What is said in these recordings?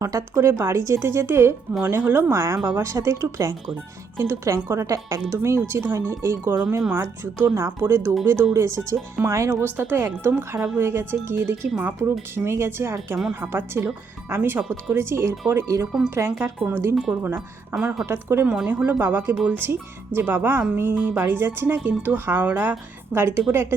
হঠাৎ করে বাড়ি যেতে যেতে মনে হলো মায়া বাবার সাথে একটু প্র্যাঙ্ক করি। কিন্তু প্র্যাঙ্ক করাটা একদমই উচিত হয়নি। এই গরমে মা জুতো না পরে দৌড়ে দৌড়ে এসেছে। মায়ের অবস্থা তো একদম খারাপ হয়ে গেছে। গিয়ে দেখি মা পুরো ঘিমে গেছে আর কেমন হাঁপাচ্ছিল। আমি শপথ করেছি, এরপর এরকম প্র্যাঙ্ক আর কোনো দিন করব না। আমার হঠাৎ করে মনে হলো বাবাকে বলছি যে, বাবা, আমি বাড়ি যাচ্ছি না, কিন্তু হাওড়া গাড়িতে করে একটা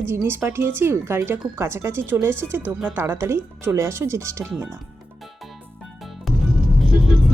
জিনিস পাঠিয়েছি। গাড়িটা খুব কাছাকাছি চলে এসেছে, তোমরা তাড়াতাড়ি চলে আসো, জিনিসটা নিয়ে নাও।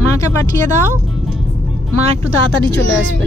মাকে পাঠিয়ে দাও। মা একটু তাড়াতাড়ি চলে আসবে।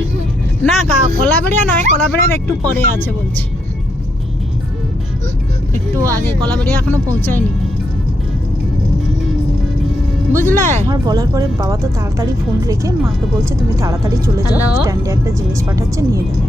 না গা কলাবেড়িয়া নয় কলাবেড়িয়ার একটু পরে আছে বলছে। একটু আগে কলাবেড়িয়া এখনও পৌঁছায়নি। বুঝলে? আমার বলার পরে বাবা তো তাড়াতাড়ি ফোন রেখে মাকে বলছে তুমি তাড়াতাড়ি চলে যাও? স্ট্যান্ডে একটা জিনিস পাঠাচ্ছে নিয়ে নেবে।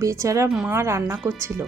বেচারা মা রান্না করছিল।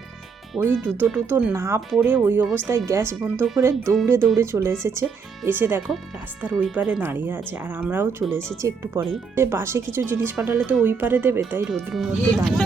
ওই জুতো টুতো না পরে ওই অবস্থায় গ্যাস বন্ধ করে দৌড়ে দৌড়ে চলে এসেছে। এসে দেখো রাস্তার ওই পারে দাঁড়িয়ে আছে আর আমরাও চলে এসেছি একটু পরেই। যে বাসে কিছু জিনিস পাঠালে তো ওই পারে দেবে তাই রোদ্রুর মধ্যে দাঁড়িয়ে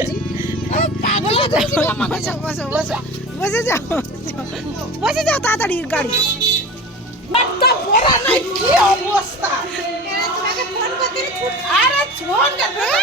আছে। বসো বসো বসো বসে বসে যাও তাড়াতাড়ি গাড়ি। আরে ফোন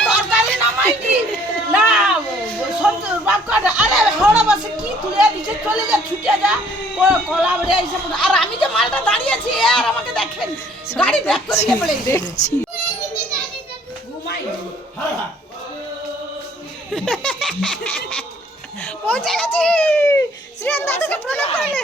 তরকারি না সন্তোষ বাপ কাটে আরে হাওড়া বাসে কি তুলে নিচে চলে যা ছুটে যা। কলা বেড়ে এইসব আর আমি যে মালটা দাঁড়িয়েছি এ আর আমাকে দেখেন। গাড়ি ব্যাক করে নিয়ে পড়ে দেখছি। ঘুমাই। পৌঁছে গেছি। শ্রীয়ান দাদুকে প্রণাম করলে।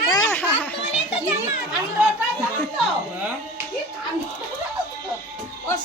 হ্যাঁ, হ্যাঁ, হ্যাঁ।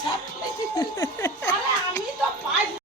exactly.